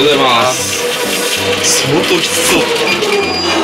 うございます。相当きつそう。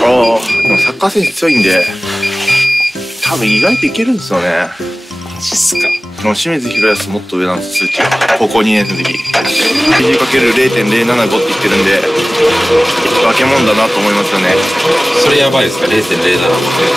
ああでもサッカー選手強いんで多分意外といけるんですよね。マジっすか。もう清水宏保もっと上なんです数値が。高校2年生の時 80×0.075 って言ってるんで化け物だなと思いますよね。それやばいですか？0.07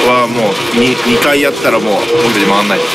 はもう 2, 2回やったらもうもう一人回んない。です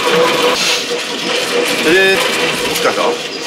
でお疲れ様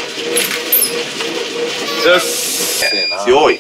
よし強い。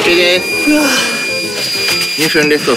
OK です。2分レスト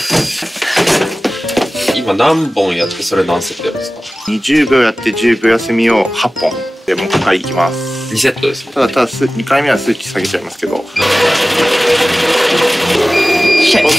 今何本やってそれ何セットやるんですか？20秒やって10秒休みを8本。でもう一回いきます。2セットですもんただただす2回目は数値下げちゃいますけど。お疲れ様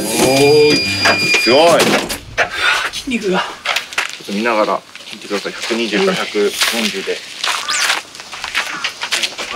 です。おーい。すごい。筋肉が。ちょっと見ながら聞いてください。120から140で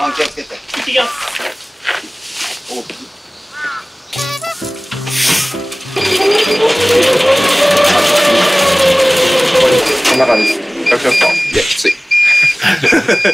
あ気をつけて。いってきますこんな感じです。いやきつい。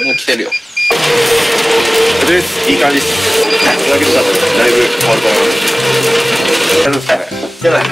もう来てるよ。です。いい感じです。これだけだいぶ変わると思います大丈夫ですかね。やばい。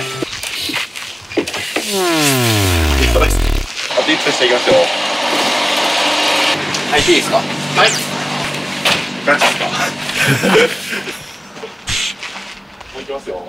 やばいっす。あと1分していきますよ。はいいいですか？はいガチですかもういきますよ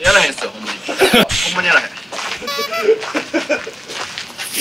やらへんっすよほんまにほんまにやらへん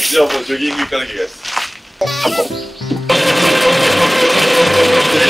じゃあもうジョギング行かなきゃいけないです8本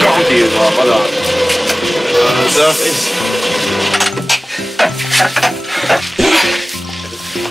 ガンっていうのはまだ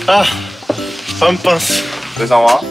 あパンパンっす。それさんは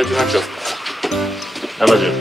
体重何キロですか70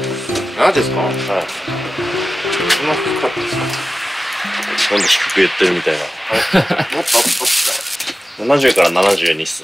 70ですかはいそんな低かったですか今度低く言ってるみたいな。もっとアップした70から72っす。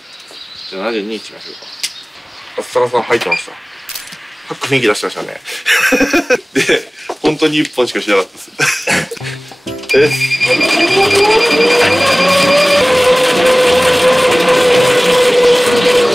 じゃあ72いきましょうか。浅田さらさん入ってました。パック雰囲気出してましたね。で、本当に1本しかしなかったです。え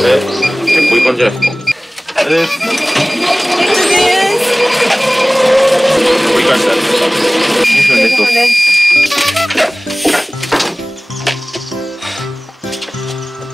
え、結構いい感じじゃないですか？ですか。2分です。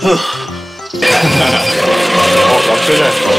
あ、楽勝じゃないですか。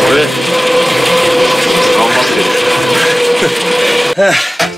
これ。頑張ってる。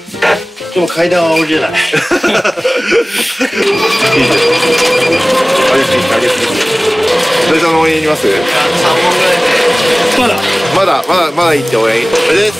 でも階段は降りれない。いいです。上げすぎて、上げすぎて。それじゃ応援いります。まだまだ、まだ、まだいいって応援。これです。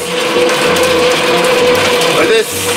これです。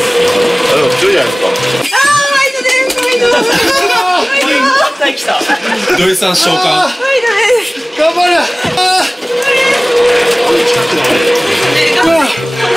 あ、でも強いじゃないですか。はい来た土井さん召喚頑張れあ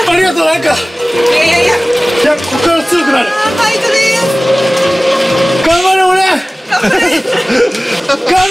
ありがとうなんかいやいやいや、いやここから強くなる。ファイトで頑張れ俺。頑張れ。頑張れ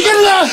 いけるな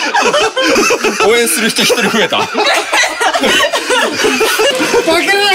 応援する人一人増えた。負けるな。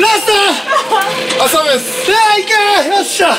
ラスト。朝です。いやいけよっしゃ。ああ、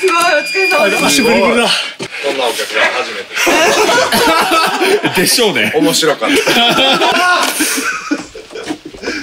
すごい、お疲れ様です。足ブリブリだこんなお客さん初めて。でしょうね。面白かった。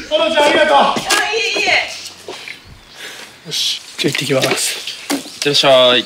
トロちゃんありがとう。あ、いえいえ。よしじゃあ行ってきます。いってらっしゃい。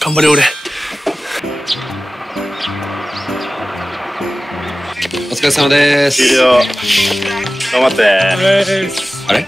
頑張れ俺。お疲れ様です。終了。頑張って。あれ？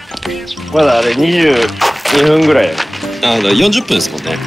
まだあれ22分ぐらい。やあの40分ですもんね。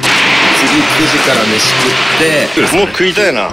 次9時から飯食って。もう食いたいな。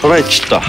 トライ切った。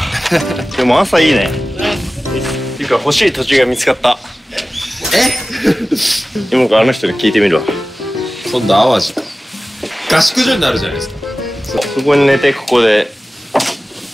でも朝いいね。っていうか欲しい土地が見つかった。え？今からあの人に聞いてみるわ。今度淡路か合宿所になるじゃないですかそそこに寝てここで。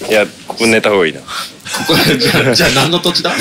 いやここ寝た方がいいな。ここじゃあじゃあ何の土地だ？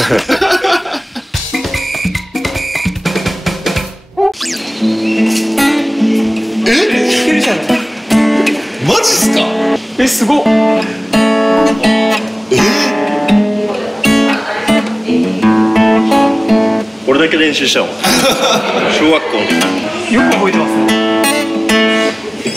だけ練習したもん。小学校の時。よく覚えてますね。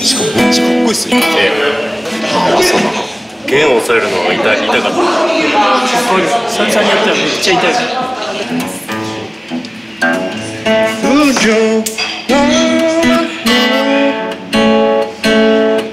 しかもめっちゃかっこいいっすよ。あ弦を押さえるのが痛い痛かった。久々にやったらめっちゃ痛い。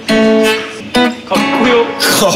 かっこよ。かっ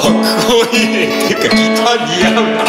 こいい。てかギター似合うな。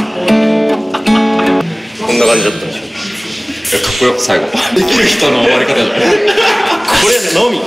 こんな感じだったでしょ？かっこよ。最後。できる人の終わり方じゃん。これのみ。調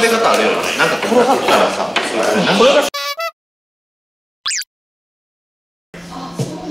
べ方あるよね。なんか転がったらさ。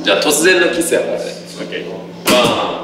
じゃあ突然のキスやからね。ワンツー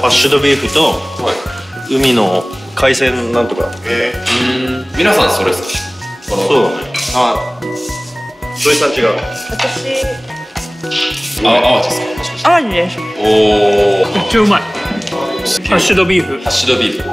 ハッシュドビーフと海の海鮮なんとか。皆さんそれですか？そうだね。あ。土井さん違う。あ淡路ですか淡路ですおおめっちゃうまい。ハッシュドビーフ。ハッシュドビーフ。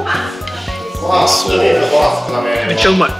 あそう。め。っちゃうまい。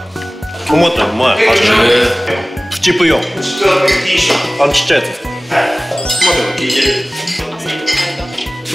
トマトうまい。ハッシュへプチプヨンあのちっちゃいやつ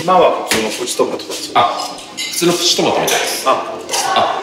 今は普通のプチトマトだあ普通のプチトマトみたいです。あ。あ。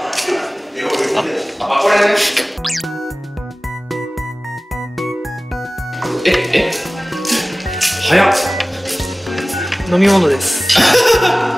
ええ？早っ。飲み物です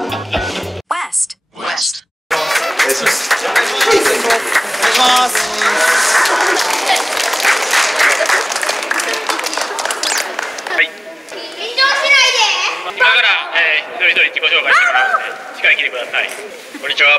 えー、一人一人自己紹介してもらうので、しっかり聞いてください。こんにちは。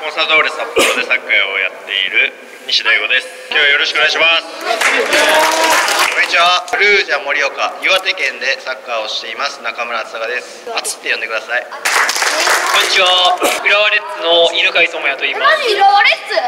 コンサドーレ札幌でサッカーをやっている西大吾です。今日はよろしくお願いします。こんにちは。ルージャ盛岡、岩手県でサッカーをしています中村敦隆です。あつって呼んでください。こんにちは。浦和レッズの犬飼智也と言います。ジローレッツ。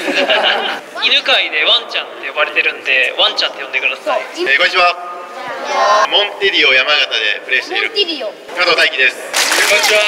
犬飼でワンちゃんって呼ばれてるんで、ワンちゃんって呼んでください。えー、こんにちは。モンテディオ山形でプレーしているティリオ。加藤大輝です。こんにちは。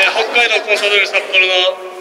えー、北海道コンサドーレ札幌の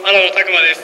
荒野拓磨です。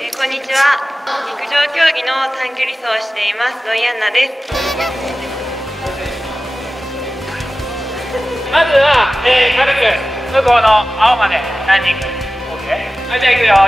えーこんにちは陸上競技の短距離走をしています土井アンナです まずは、えー、軽く向こうの青までランニング。オッケー。はい、じゃあ行くよ。よ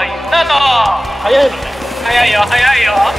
ーい、スタート。早い。早いよ、早いよ。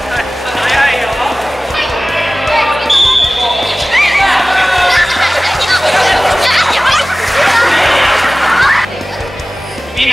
早いよ。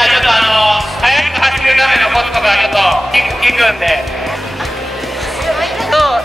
みんなちょっとあの速く走るためのコツとかちょっと聞く聞くんで。と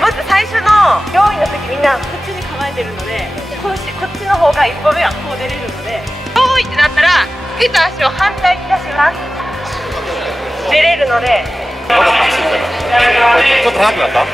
まず最初の用意の時みんなこっちに構えてるのでこっちこっちの方が一歩目はこう出れるので。用意ってなったら手と足を反対に出します。出れるので。ちょっと早くなった？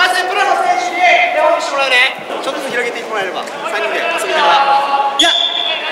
まずプロの選手に手をしてもらうね。ちょっとずつ広げていってもらえれば。3人で遊びながら。いや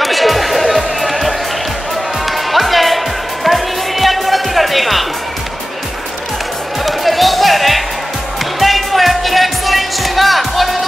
勘弁してくださいオッケー。3人組でやってもらっていいからね今。みんな上手だよね。みんないつもやってる基礎練習がこういうと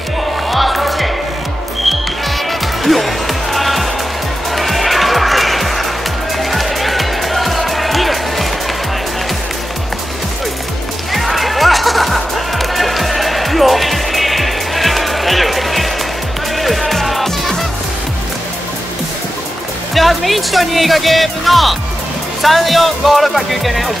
3456は休憩ね OK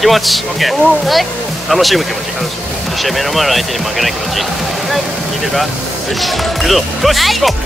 気持ち。OK 楽しむ気持ち楽しむ。そして目の前の相手に負けない気持ち。聞いてるか？よし。行くぞ。よし行こう。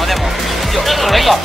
あでも。いいよ。これいいよ思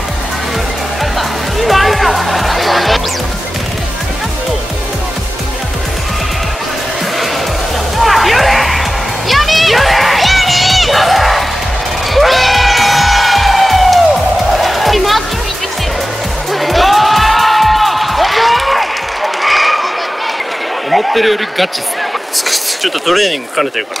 ってるよりガチっす。ちょっとトレーニング兼ねてるから。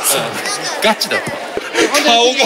ガチだった顔が。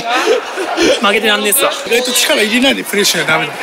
負けてなんですわ。意外と力入れないでプレーしないとダメだ。や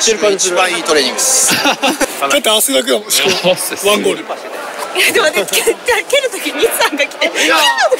一番い。いトレーニングですだって汗だくだもんワンゴール。でもね蹴蹴る時にさんが来て。蹴る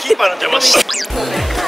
キーパーの邪魔した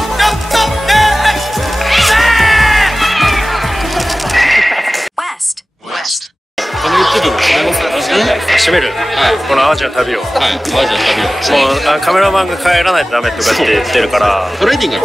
淡路の旅を、はいマジで旅を。もうあカメラマンが帰らないとダメとかって言ってるから。トレーニング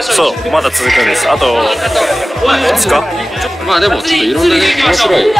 そうまだ続くんです。あと2日？まあでもちょっといろんなね面白い。い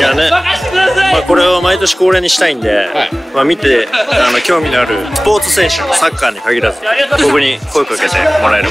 やね、まあ、これを毎年恒例にしたいんで、い。まあ、見てあの興味のあるスポーツ選手サッカーに限らず僕に声かけてもらえれ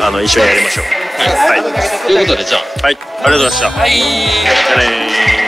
ばあの一緒にやりましょう。はい、ということでじゃあ。はい、ありがとうございました、はい、じゃあねー